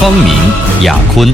方明、雅坤，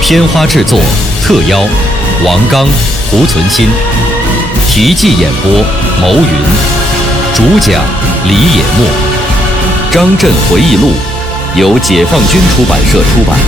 片花制作特邀王刚、胡存新，题记演播牟云，主讲李野墨，《张震回忆录》由解放军出版社出版。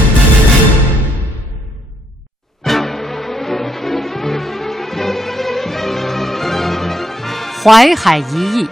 淮海一役，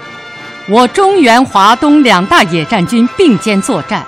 我中原、华东两大野战军并肩作战，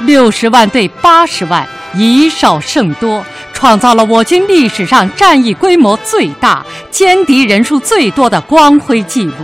六十万对八十万，以少胜多，创造了我军历史上战役规模最大、歼敌人数最多的光辉记录。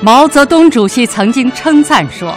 毛泽东主席曾经称赞说：“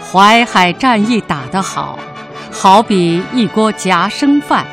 淮海战役打得好，好比一锅夹生饭。”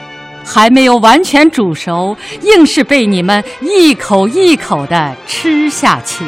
还没有完全煮熟，硬是被你们一口一口的吃下去。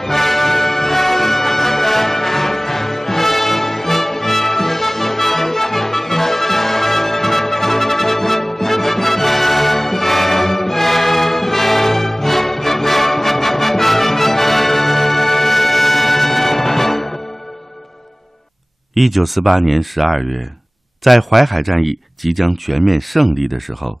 一九四八年十二月，在淮海战役即将全面胜利的时候，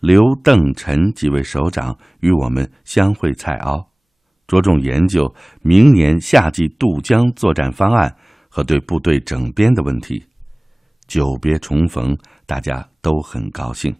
刘、邓、陈几位首长与我们相会蔡骜，着重研究明年夏季渡江作战方案和对部队整编的问题。久别重逢，大家都很高兴。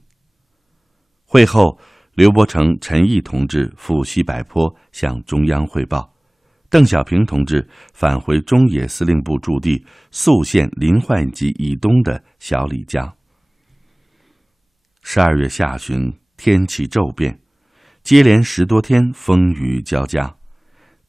会后，刘伯承、陈毅同志赴西柏坡向中央汇报。邓小平同志返回中野司令部驻地宿县临淮集以东的小李家。十二月下旬，天气骤变，接连十多天风雨交加，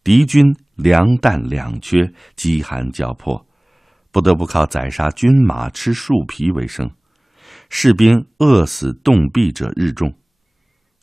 敌军粮弹两缺，饥寒交迫，不得不靠宰杀军马、吃树皮为生，士兵饿死冻毙者日众。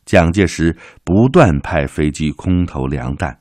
蒋介石不断派飞机空投粮弹。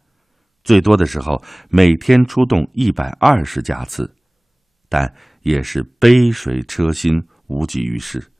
最多的时候，每天出动一百二十架次，但也是杯水车薪，无济于事。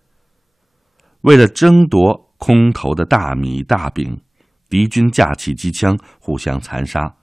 为了争夺空投的大米大饼，敌军架起机枪互相残杀。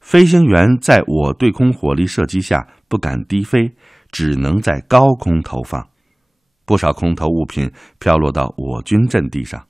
飞行员在我对空火力射击下不敢低飞，只能在高空投放，不少空投物品飘落到我军阵地上。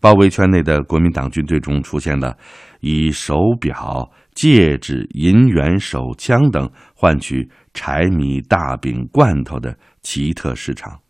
包围圈内的国民党军队中出现了以手表、戒指、银元、手枪等换取柴米大饼、罐头的奇特市场。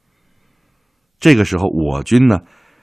这个时候，我军呢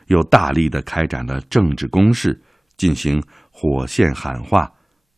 又大力的开展了政治攻势，进行火线喊话、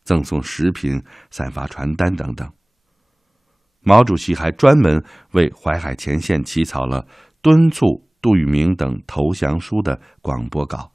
赠送食品、散发传单等等。毛主席还专门为淮海前线起草了敦促。杜聿明等投降书的广播稿，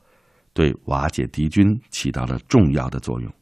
对瓦解敌军起到了重要的作用。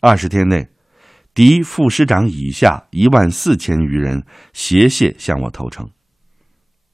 二十天内，敌副师长以下一万四千余人携械向我投诚。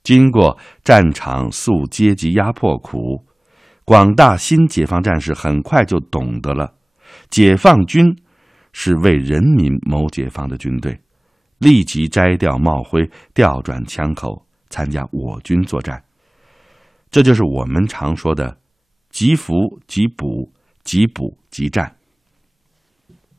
经过战场诉阶级压迫苦，广大新解放战士很快就懂得了，解放军是为人民谋解放的军队，立即摘掉帽徽，调转枪口。参加我军作战，这就是我们常说的“即俘即补，即补即战”。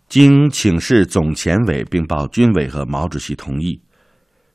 经请示总前委，并报军委和毛主席同意，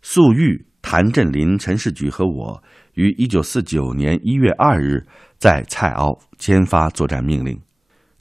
粟裕、谭震林、陈士举和我于一九四九年一月二日在蔡凹签发作战命令，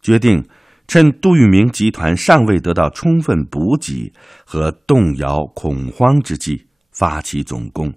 决定趁杜聿明集团尚未得到充分补给和动摇恐慌之际，发起总攻。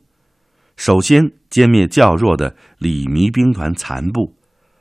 首先歼灭较弱的李弥兵团残部，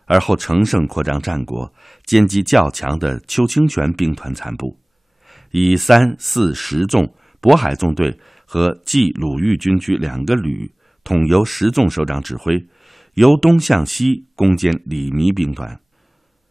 而后乘胜扩张战果，歼击较强的邱清泉兵团残部，以三四十纵渤海纵队和冀鲁豫军区两个旅统由十纵首长指挥，由东向西攻坚李弥兵团。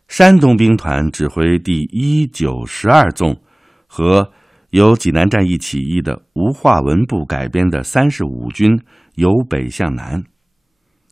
山东兵团指挥第一、九、十二纵和由济南战役起义的吴化文部改编的三十五军由北向南，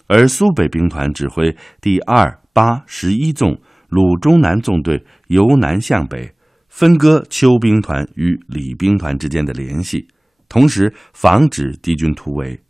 而苏北兵团指挥第二、八、十一纵鲁中南纵队由南向北，分割邱兵团与李兵团之间的联系，同时防止敌军突围。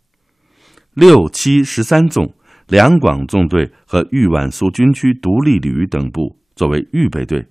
六、七、十三纵。两广纵队和豫皖苏军区独立旅等部作为预备队，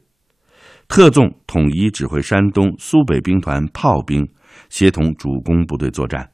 特纵统一指挥山东、苏北兵团炮兵，协同主攻部队作战。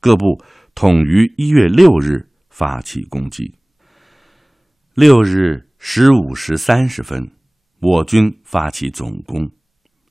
各部统于一月六日发起攻击。六日十五时三十分，我军发起总攻，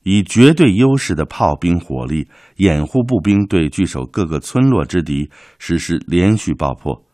以绝对优势的炮兵火力掩护步兵对据守各个村落之敌实施连续爆破。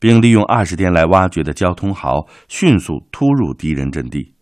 并利用二十天来挖掘的交通壕，迅速突入敌人阵地。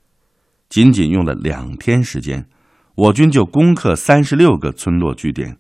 仅仅用了两天时间，我军就攻克三十六个村落据点，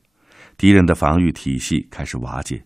敌人的防御体系开始瓦解。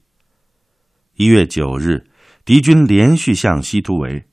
一月九日，敌军连续向西突围，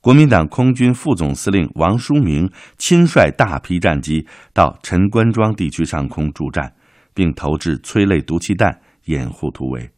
国民党空军副总司令王书明亲率大批战机到陈官庄地区上空助战，并投掷催泪毒气弹掩护突围。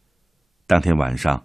当天晚上。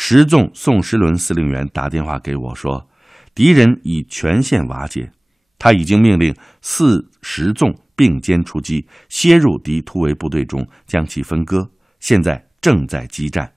十纵宋时轮司令员打电话给我说，敌人已全线瓦解，他已经命令四十纵并肩出击，切入敌突围部队中，将其分割，现在正在激战。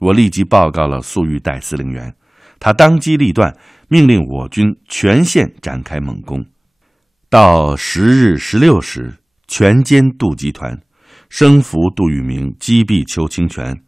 我立即报告了粟裕代司令员，他当机立断，命令我军全线展开猛攻。到十日十六时，全歼杜集团，生俘杜聿明，击毙邱清泉。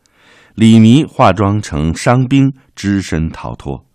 李弥化妆成伤兵，只身逃脱。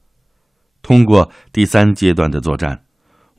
通过第三阶段的作战，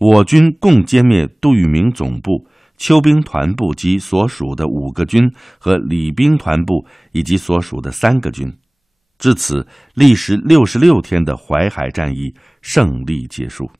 我军共歼灭杜聿明总部、邱兵团部及所属的五个军和李兵团部以及所属的三个军。至此，历时六十六天的淮海战役胜利结束。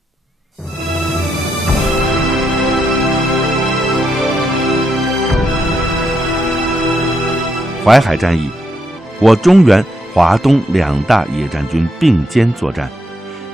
淮海战役。我中原、华东两大野战军并肩作战，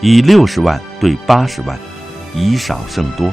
以六十万对八十万，以少胜多，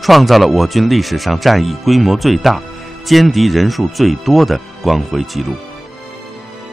创造了我军历史上战役规模最大、歼敌人数最多的光辉记录。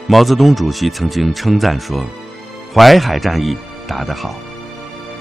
毛泽东主席曾经称赞说：“淮海战役打得好，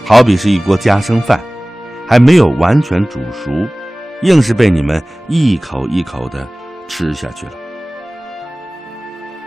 好比是一锅夹生饭，还没有完全煮熟，硬是被你们一口一口的吃下去了。”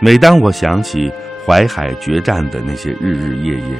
每当我想起淮海决战的那些日日夜夜，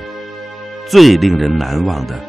最令人难忘的，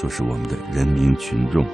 就是我们的人民群众，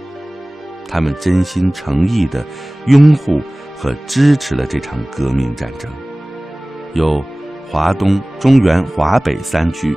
他们真心诚意的拥护和支持了这场革命战争。有华东、中原、华北三区、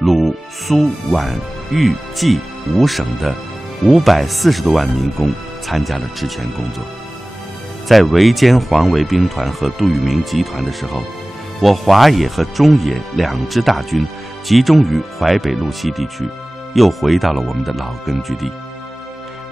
鲁、苏、皖、豫、冀五省的五百四十多万民工参加了之前工作。在围歼黄维兵团和杜聿明集团的时候，我华野和中野两支大军集中于淮北路西地区，又回到了我们的老根据地。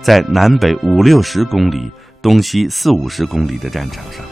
在南北五六十公里、东西四五十公里的战场上，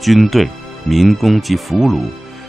军队、民工及俘虏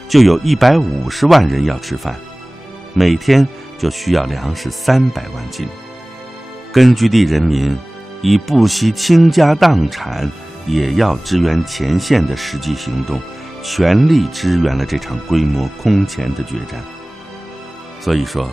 就有一百五十万人要吃饭，每天就需要粮食三百万斤。根据地人民以不惜倾家荡产。也要支援前线的实际行动，全力支援了这场规模空前的决战。所以说，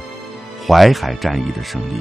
淮海战役的胜利，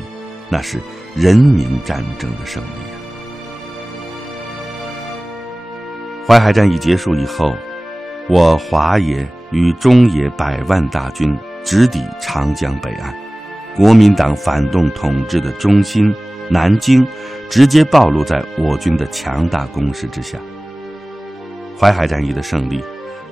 那是人民战争的胜利！淮海战役结束以后，我华野与中野百万大军直抵长江北岸，国民党反动统治的中心南京。直接暴露在我军的强大攻势之下。淮海战役的胜利，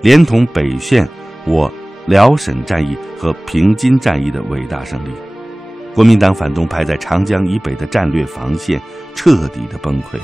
连同北线我辽沈战役和平津战役的伟大胜利，国民党反动派在长江以北的战略防线彻底的崩溃，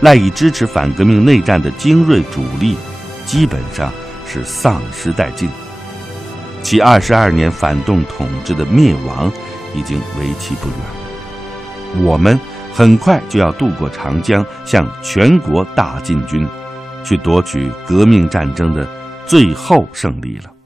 赖以支持反革命内战的精锐主力，基本上是丧失殆尽，其二十二年反动统治的灭亡已经为期不远。我们。很快就要渡过长江，向全国大进军，去夺取革命战争的最后胜利了。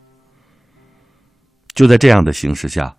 就在这样的形势下，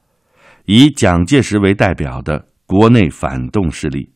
以蒋介石为代表的国内反动势力，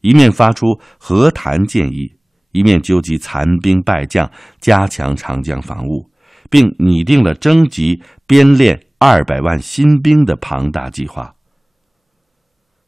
一面发出和谈建议，一面纠集残兵败将，加强长江防务，并拟定了征集编练二百万新兵的庞大计划。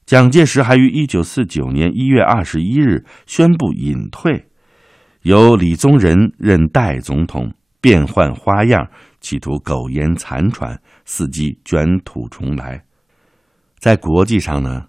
蒋介石还于一九四九年一月二十一日宣布隐退，由李宗仁任代总统，变换花样，企图苟延残喘，伺机卷土重来。在国际上呢，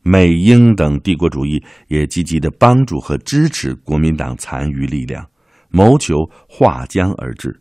美英等帝国主义也积极的帮助和支持国民党残余力量，谋求划江而治，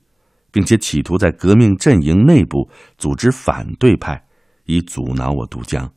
并且企图在革命阵营内部组织反对派，以阻挠我渡江。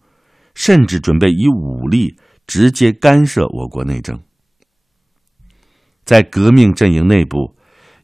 甚至准备以武力直接干涉我国内政。在革命阵营内部，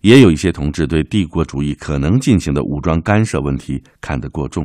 也有一些同志对帝国主义可能进行的武装干涉问题看得过重。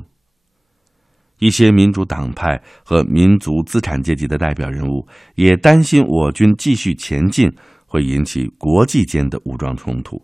一些民主党派和民族资产阶级的代表人物也担心我军继续前进会引起国际间的武装冲突，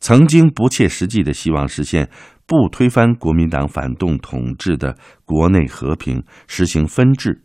曾经不切实际的希望实现。不推翻国民党反动统治的国内和平，实行分治。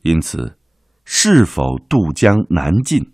因此，是否渡江南进，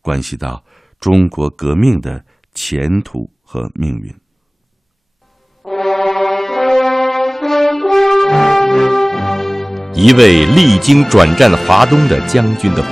关系到中国革命的前途和命运。一位历经转战华东的将军的回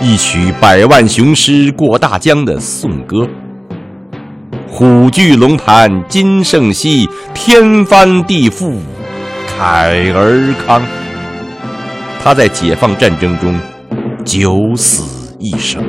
忆，一曲百万雄师过大江的颂歌。虎踞龙盘今胜昔，天翻地覆慨而慷。他在解放战争中九死一生。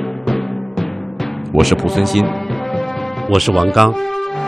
我是蒲存昕，我是王刚。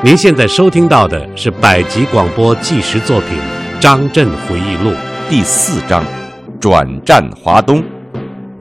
您现在收听到的是百集广播纪实作品《张震回忆录》第四章《转战华东》，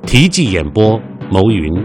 题记演播牟云，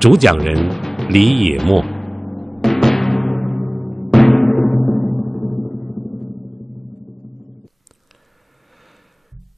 主讲人李野墨。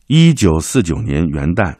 一九四九年元旦，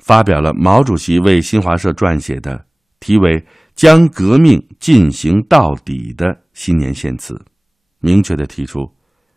发表了毛主席为新华社撰写的题为《将革命进行到底》的新年献词，明确的提出，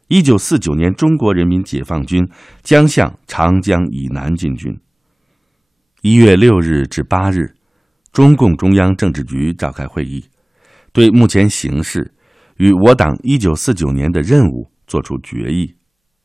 一九四九年中国人民解放军将向长江以南进军。一月六日至八日，中共中央政治局召开会议，对目前形势与我党一九四九年的任务作出决议，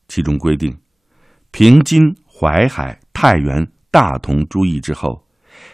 其中规定。平津、淮海、太原、大同诸役之后，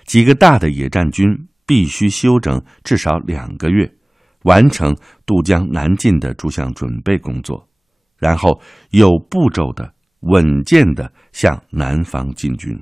几个大的野战军必须休整至少两个月，完成渡江南进的诸项准备工作，然后有步骤的、稳健的向南方进军。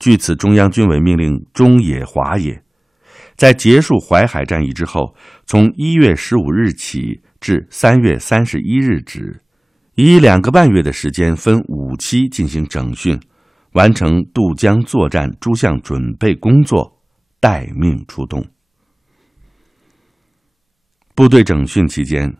据此，中央军委命令中野、华野，在结束淮海战役之后，从一月十五日起至三月三十一日止。以两个半月的时间，分五期进行整训，完成渡江作战诸项准备工作，待命出动。部队整训期间，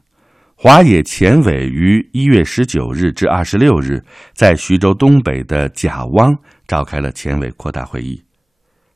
华野前委于一月十九日至二十六日在徐州东北的贾汪召开了前委扩大会议。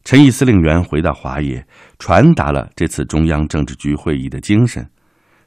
陈毅司令员回到华野，传达了这次中央政治局会议的精神。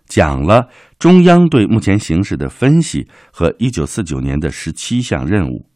讲了中央对目前形势的分析和一九四九年的十七项任务。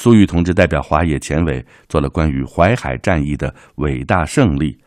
苏玉同志代表华野前委做了关于淮海战役的伟大胜利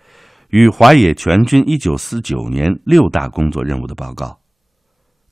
与华野全军一九四九年六大工作任务的报告。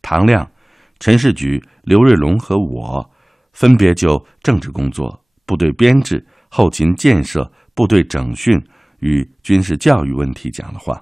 唐亮、陈士举、刘瑞龙和我分别就政治工作、部队编制、后勤建设、部队整训与军事教育问题讲了话。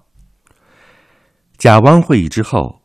贾汪会议之后，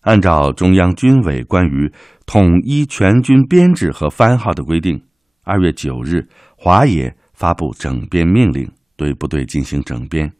按照中央军委关于统一全军编制和番号的规定，二月九日，华野发布整编命令，对部队进行整编。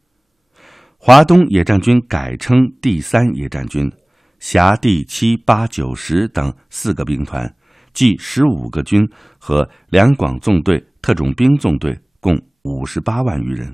华东野战军改称第三野战军，辖第七、八、九、十等四个兵团，即十五个军和两广纵队、特种兵纵队，共五十八万余人。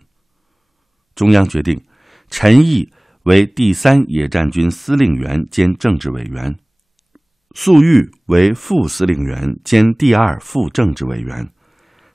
中央决定，陈毅。为第三野战军司令员兼政治委员，粟裕为副司令员兼第二副政治委员，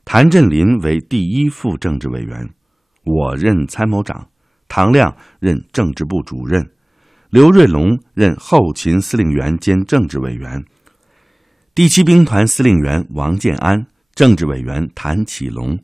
谭震林为第一副政治委员，我任参谋长，唐亮任政治部主任，刘瑞龙任后勤司令员兼政治委员。第七兵团司令员王建安，政治委员谭启龙，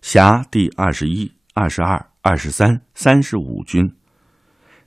辖第二十一、二十二、二十三、三十五军。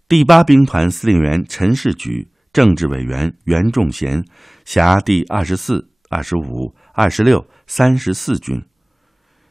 第八兵团司令员陈士举，政治委员袁仲贤，辖第二十四、二十五、二十六、三十四军。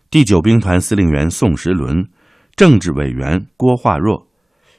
第九兵团司令员宋时轮，政治委员郭化若，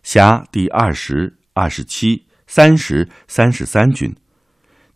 辖第二十、二十七、三十、三十三军。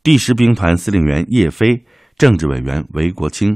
第十兵团司令员叶飞，政治委员韦国清，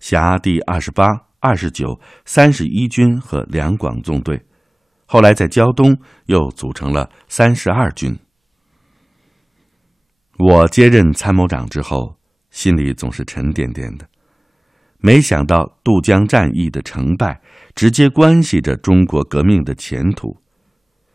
辖第二十八、二十九、三十一军和两广纵队，后来在胶东又组成了三十二军。我接任参谋长之后，心里总是沉甸甸的，没想到渡江战役的成败，直接关系着中国革命的前途，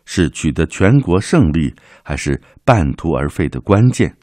是取得全国胜利，还是半途而废的关键。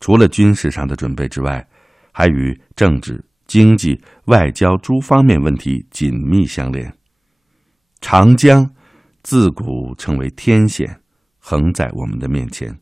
除了军事上的准备之外，还与政治、经济、外交诸方面问题紧密相连。长江自古成为天险，横在我们的面前，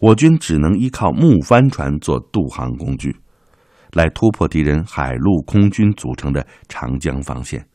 我军只能依靠木帆船做渡航工具，来突破敌人海陆空军组成的长江防线。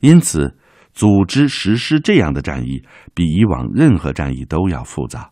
因此，组织实施这样的战役，比以往任何战役都要复杂。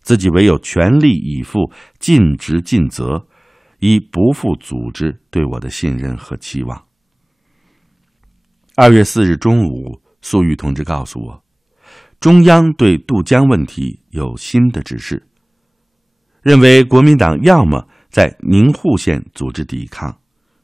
自己唯有全力以赴、尽职尽责，以不负组织对我的信任和期望。二月四日中午，粟裕同志告诉我，中央对渡江问题有新的指示，认为国民党要么在宁沪线组织抵抗，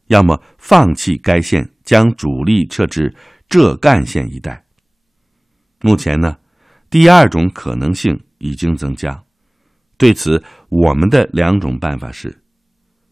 要么放弃该线，将主力撤至浙赣线一带。目前呢，第二种可能性已经增加。对此，我们的两种办法是：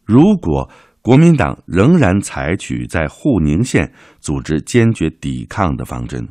如果国民党仍然采取在沪宁线组织坚决抵抗的方针，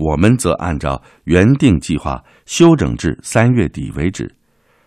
我们则按照原定计划休整至三月底为止，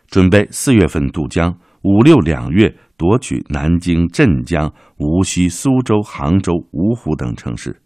准备四月份渡江，五六两月夺取南京、镇江、无锡、苏州、杭州、芜湖等城市。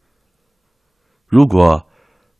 如果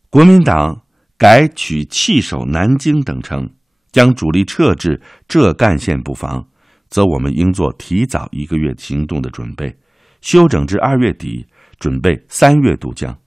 国民党改取弃守南京等城，将主力撤至浙赣线布防，则我们应做提早一个月行动的准备，休整至二月底，准备三月渡江。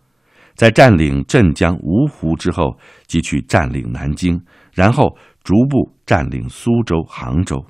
在占领镇江、芜湖之后，即去占领南京，然后逐步占领苏州、杭州。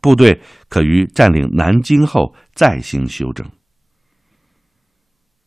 部队可于占领南京后再行休整。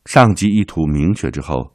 上级意图明确之后。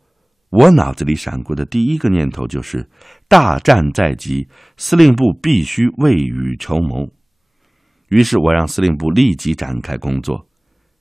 我脑子里闪过的第一个念头就是，大战在即，司令部必须未雨绸缪。于是我让司令部立即展开工作，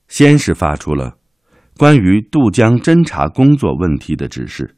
先是发出了关于渡江侦察工作问题的指示，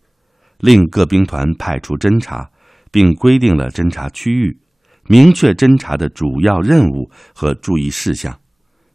令各兵团派出侦察，并规定了侦察区域，明确侦察的主要任务和注意事项。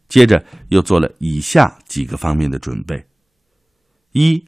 接着又做了以下几个方面的准备：一。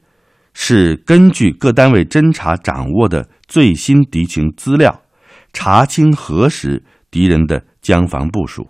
是根据各单位侦察掌握的最新敌情资料，查清核实敌人的江防部署；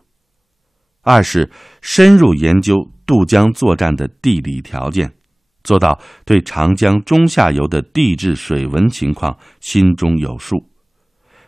二是深入研究渡江作战的地理条件，做到对长江中下游的地质水文情况心中有数，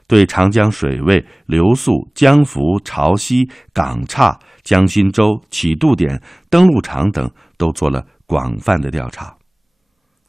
对长江水位、流速、江幅、潮汐、港岔、江心洲、起渡点、登陆场等都做了广泛的调查。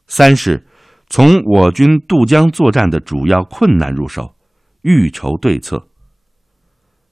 三是，从我军渡江作战的主要困难入手，预筹对策。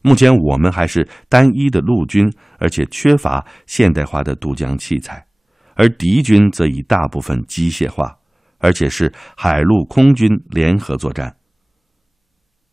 目前我们还是单一的陆军，而且缺乏现代化的渡江器材，而敌军则已大部分机械化，而且是海陆空军联合作战。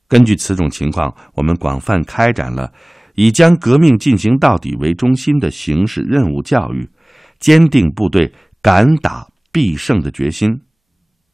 根据此种情况，我们广泛开展了以将革命进行到底为中心的形式任务教育，坚定部队敢打。必胜的决心，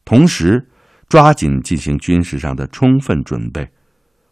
同时抓紧进行军事上的充分准备，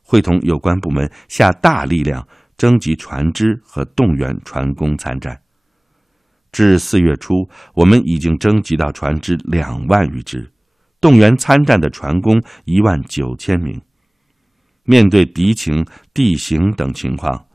会同有关部门下大力量征集船只和动员船工参战。至四月初，我们已经征集到船只两万余只，动员参战的船工一万九千名。面对敌情、地形等情况，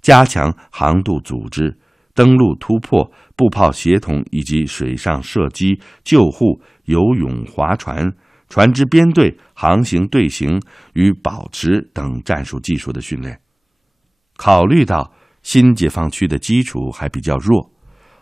加强航渡组织。登陆突破、步炮协同以及水上射击、救护、游泳、划船、船只编队、航行队形与保持等战术技术的训练。考虑到新解放区的基础还比较弱，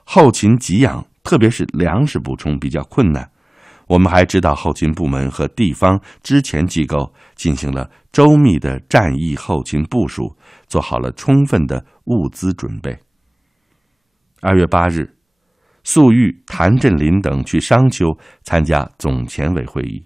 后勤给养，特别是粮食补充比较困难，我们还知道后勤部门和地方支前机构进行了周密的战役后勤部署，做好了充分的物资准备。二月八日，粟裕、谭震林等去商丘参加总前委会议，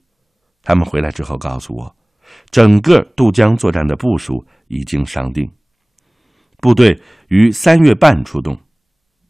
他们回来之后告诉我，整个渡江作战的部署已经商定。部队于三月半出动，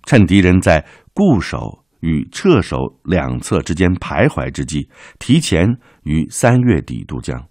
趁敌人在固守与撤守两侧之间徘徊之际，提前于三月底渡江。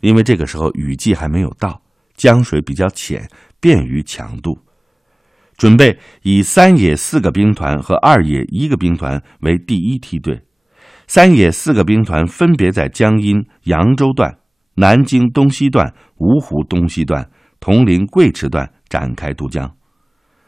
因为这个时候雨季还没有到，江水比较浅，便于强渡。准备以三野四个兵团和二野一个兵团为第一梯队，三野四个兵团分别在江阴、扬州段、南京东西段、芜湖东西段、铜陵贵池段。展开渡江，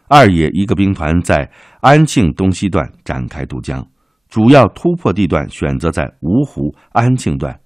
二野一个兵团在安庆东西段展开渡江，主要突破地段选择在芜湖安庆段。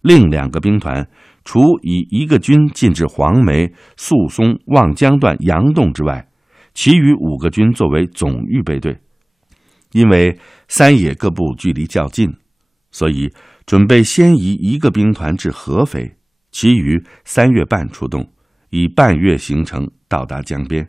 另两个兵团除以一个军进至黄梅、宿松、望江段杨洞之外，其余五个军作为总预备队。因为三野各部距离较近，所以准备先移一个兵团至合肥，其余三月半出动。以半月行程到达江边，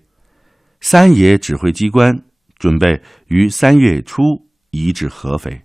三野指挥机关准备于三月初移至合肥。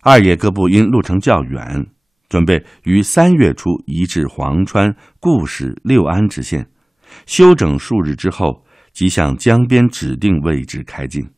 二野各部因路程较远，准备于三月初移至潢川、固始、六安之线，休整数日之后，即向江边指定位置开进。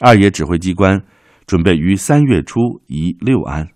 二野指挥机关准备于三月初移六安。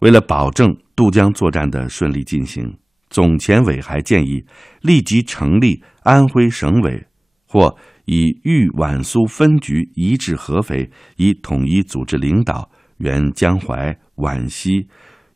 为了保证渡江作战的顺利进行。总前委还建议立即成立安徽省委，或以豫皖苏分局移至合肥，以统一组织领导原江淮、皖西、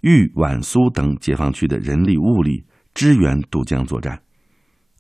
豫皖苏等解放区的人力物力，支援渡江作战。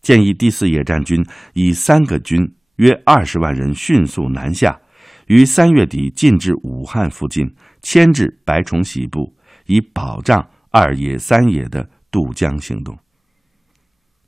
建议第四野战军以三个军约二十万人迅速南下，于三月底进至武汉附近，迁至白崇禧部，以保障二野、三野的。渡江行动，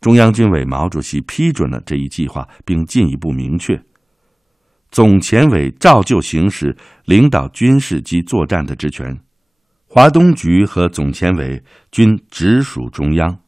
中央军委毛主席批准了这一计划，并进一步明确，总前委照旧行使领导军事及作战的职权，华东局和总前委均直属中央。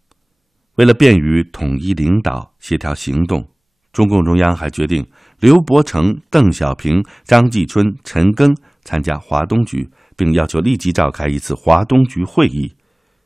为了便于统一领导、协调行动，中共中央还决定刘伯承、邓小平、张继春、陈赓参加华东局，并要求立即召开一次华东局会议。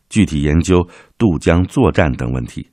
具体研究渡江作战等问题，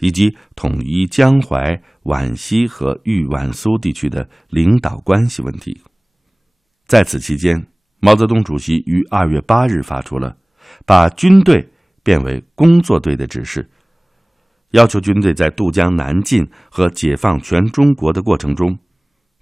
以及统一江淮、皖西和豫皖苏地区的领导关系问题。在此期间，毛泽东主席于二月八日发出了把军队变为工作队的指示，要求军队在渡江南进和解放全中国的过程中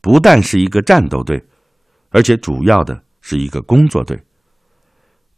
不但是一个战斗队而且主要的是一个工作队。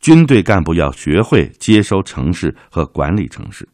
军队干部要学会接收城市和管理城市。